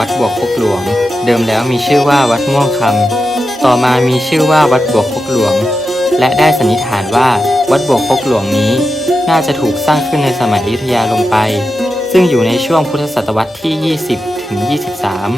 วัดบวกคกหลวง เดิมแล้วมีชื่อว่าวัดม่วงคำต่อมามีชื่อว่าวัดบวกคกหลวง และได้สันนิษฐานว่าวัดบวกคกหลวงนี้ น่าจะถูกสร้างขึ้นในสมัยอยุธยาลงไป ซึ่งอยู่ในช่วงพุทธศตวรรษที่ 20 ถึง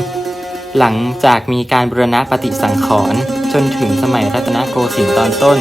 23 หลังจากมีการบูรณะปฏิสังขรณ์จนถึงสมัยรัตนโกสินทร์ตอนต้น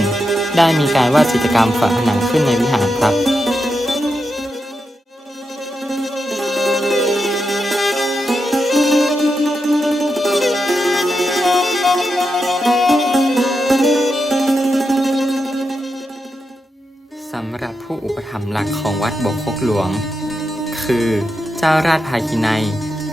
ได้มีการวาดจิตรกรรมฝาผนังขึ้นในวิหารครับ วัดบกคกหลวง คือเจ้าราชภาคินัย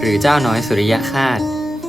หรือเจ้าน้อยสุริยคาต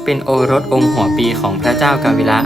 เป็นโอรสองค์หัวปีของพระเจ้ากาวิระ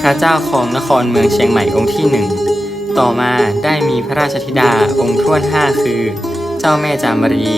พระเจ้าของนครเมืองเชียงใหม่องค์ที่หนึ่งต่อมาได้มีพระราชธิดาองค์ท่วนห้าคือ เจ้าแม่จามรี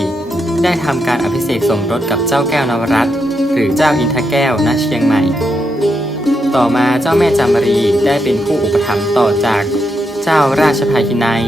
ได้ทำการอภิเษกสมรสกับเจ้าแก้วนวรัตหรือเจ้าอินทแก้วณเชียงใหม่ ต่อมาเจ้าแม่จามรีได้เป็นผู้อุปถัมภ์ต่อจากเจ้าราชภาคินัย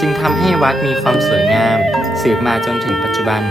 จึงทำให้วัดมีความสวยงาม สืบมาจนถึงปัจจุบัน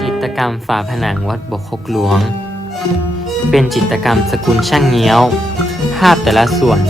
จิตกรรมฝาผนังวัดบกคกหลวง เป็นจิตกรรมสกุลช่างเงี้ยว ภาพแต่ละส่วน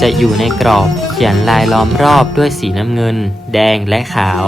จะอยู่ในกรอบเขียนลายล้อมรอบด้วยสีน้ำเงิน แดงและขาว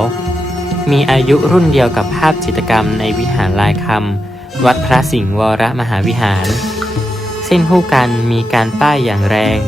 มีอายุรุ่นเดียวกับภาพจิตกรรมในวิหารลายคำวัดพระสิงห์วรมหาวิหาร เส้นผู้กันมีการป้ายอย่างแรง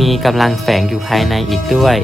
มีกำลังแฝงอยู่ภายในอีกด้วย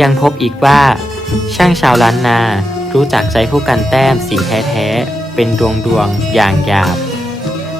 ยังพบอีกว่า ช่างชาวล้านนารู้จักใช้ผู้กันแต้มสีแท้ๆเป็นดวงดวงๆอย่างหยาบ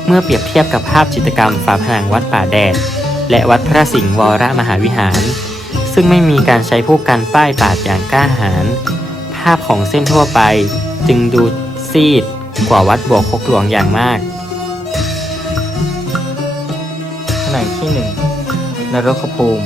เมื่อเปรียบเทียบกับภาพจิตรกรรมฝาผนังวัดป่าแดด และวัดพระสิงห์วรมหาวิหาร ซึ่งไม่มีการใช้ผู้กันป้ายปาดอย่างกล้าหาญภาพของเส้นทั่วไปจึงดูซีดกว่าวัดบวกคกหลวงอย่างมาก ผนังที่หนึ่งนรกภูมิ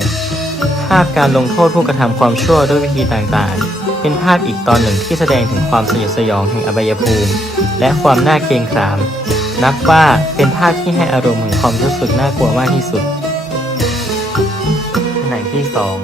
ภาพการลงโทษผู้กระทำความชั่วด้วยวิธีต่างๆ เป็นภาพอีกตอนหนึ่งที่แสดงถึงความสยดสยองแห่งอบายภูมิ และความน่าเกรงขาม นับว่าเป็นภาพที่ให้อารมณ์แห่งความรู้สึกน่ากลัวมากที่สุดผนังที่สอง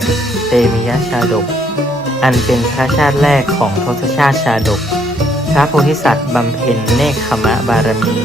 เตมิยะชาดก อันเป็นพระชาติแรกของทศชาติชาดก พระโพธิสัตว์บำเพ็ญเนคขมะบารมี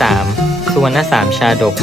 ผนังที่สามสุวรรณสามชาดก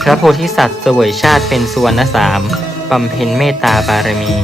พระโพธิสัตว์เสวยชาติเป็นสุวรรณสามบำเพ็ญเมตตาบารมี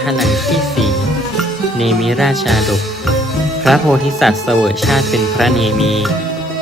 ผนังที่สี่เนมิราชาดก พระโพธิสัตว์เสวยชาติเป็นพระเนมี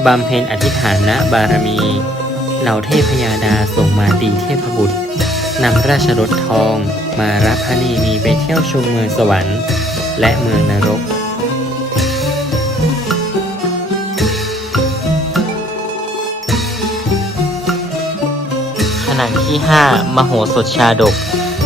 บำเพ็ญอธิฐานะบารมี เหล่าเทพยาดาส่งมาตีเทพบุตร นำราชรถทองมารับพระเนมีไปเที่ยวชมเมืองสวรรค์ และเมืองนรกผนังที่ 5 มโหสถชาดก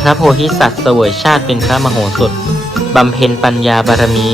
พระโพธิสัตว์เสวยชาติเป็นพระมโหสถบำเพ็ญปัญญาบารมี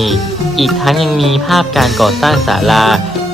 อีกทั้งยังมีภาพการก่อสร้างศาลา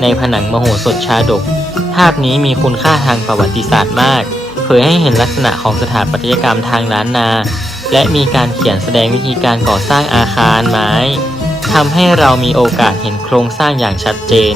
ในผนังมโหสถชาดก ภาพนี้มีคุณค่าทางประวัติศาสตร์มาก ยให้เห็นลักษณะของสถาปัตยกรรมทางล้านนา และมีการเขียนแสดงวิธีการก่อสร้างอาคารไม้ทำให้เรามีโอกาสเห็นโครงสร้างอย่างชัดเจน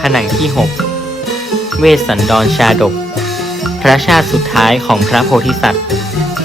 ผนังที่ 6 เวสสันดรชาดก พระชาติสุดท้ายของพระโพธิสัตว์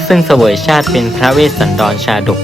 ซึ่งเสวยชาติเป็นพระเวสสันดรชาดก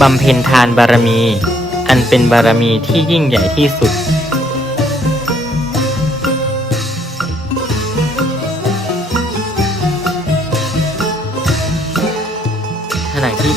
บำเพ็ญทานบารมี อันเป็นบารมีที่ยิ่งใหญ่ที่สุดผนังที่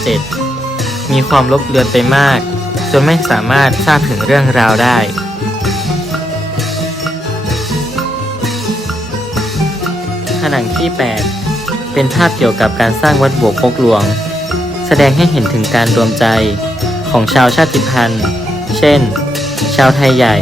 7 มีความลบเลือนไปมาก จนไม่สามารถทราบถึงเรื่องราวได้ผนังที่ 8 เป็นภาพเกี่ยวกับการสร้างวัดบวกคกหลวง แสดงให้เห็นถึงการรวมใจ ของชาวชาติพันธุ์ เช่น ชาวไทยใหญ่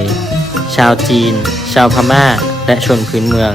ชาวจีน ชาวพม่า และชนพื้นเมือง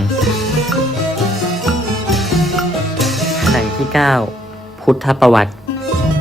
ผนังที่ 9 พุทธประวัติ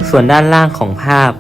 ส่วนด้านล่างของภาพ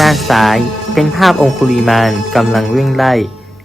ด้านซ้ายเป็นภาพองคุลีมานกำลังวิ่งไล่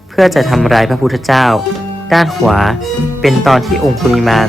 เพื่อจะทำร้ายพระพุทธเจ้า ด้านขวาเป็นตอนที่องคุลิมาน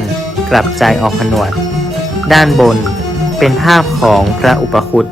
กลับใจออกผนวด ด้านบนเป็นภาพของพระอุปคุต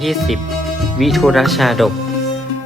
ที่ 10 วิทุรชาดก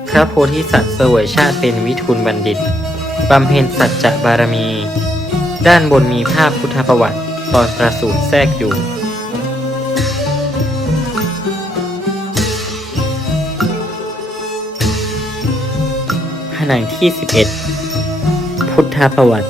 พระโพธิสัตว์เสวยชาติเป็นวิทุลบัณฑิต บำเพ็ญสัจจะบารมี ด้านบนมีภาพพุทธประวัติตอนประสูติแทรกอยู่ผนังที่ 11 พุทธประวัติ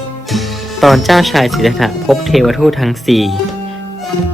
ตอนเจ้าชายสิทธัตถะพบเทวทูตทั้งสี่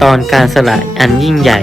ตอนการสละอันยิ่งใหญ่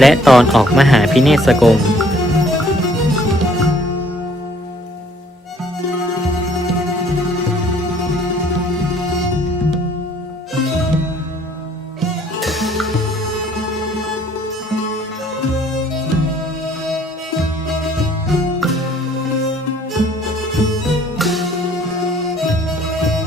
และตอนออกมหาพิเนศกง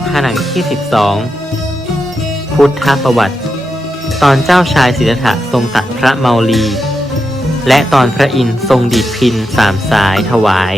ผนังที่ 12 พุทธประวัติ ตอนเจ้าชายสิทธัตถะทรงตัดพระเมาลี และตอนพระอินทร์ทรงดีดพินสามสายถวาย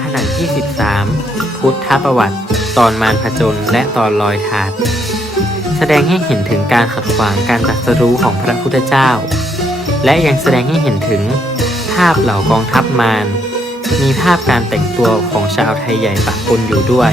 ผนังที่ 13 พุทธประวัติ ตอนมารผจญและตอนลอยถาด แสดงให้เห็นถึงการขัดขวางการตรัสรู้ของพระพุทธเจ้า และยังแสดงให้เห็นถึงภาพเหล่ากองทัพมารมีภาพการแต่งตัวของชาวไทยใหญ่ปะปนอยู่ด้วย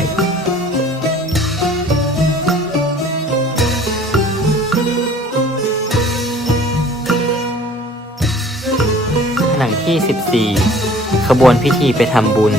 ผนังที่ 14 ขบวนพิธีไปทำบุญ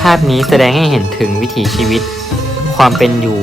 ภาพนี้แสดงให้เห็นถึงวิถีชีวิต ความเป็นอยู่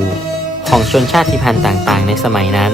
ของชนชาติพันธุ์ต่างๆ ในสมัยนั้น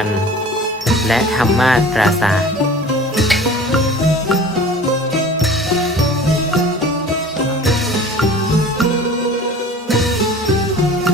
พันธ์ และธรรมาสปราสาท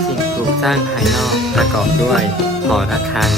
สิ่งปลูกสร้างภายนอกประกอบด้วย หอระฆัง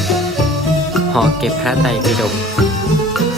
หอเก็บพระไตรปิฎก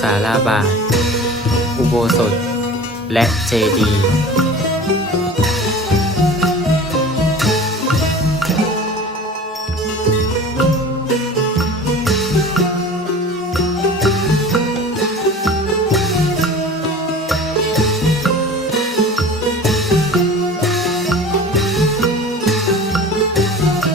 ศาลาบาทอุโบสถ และเจดีย์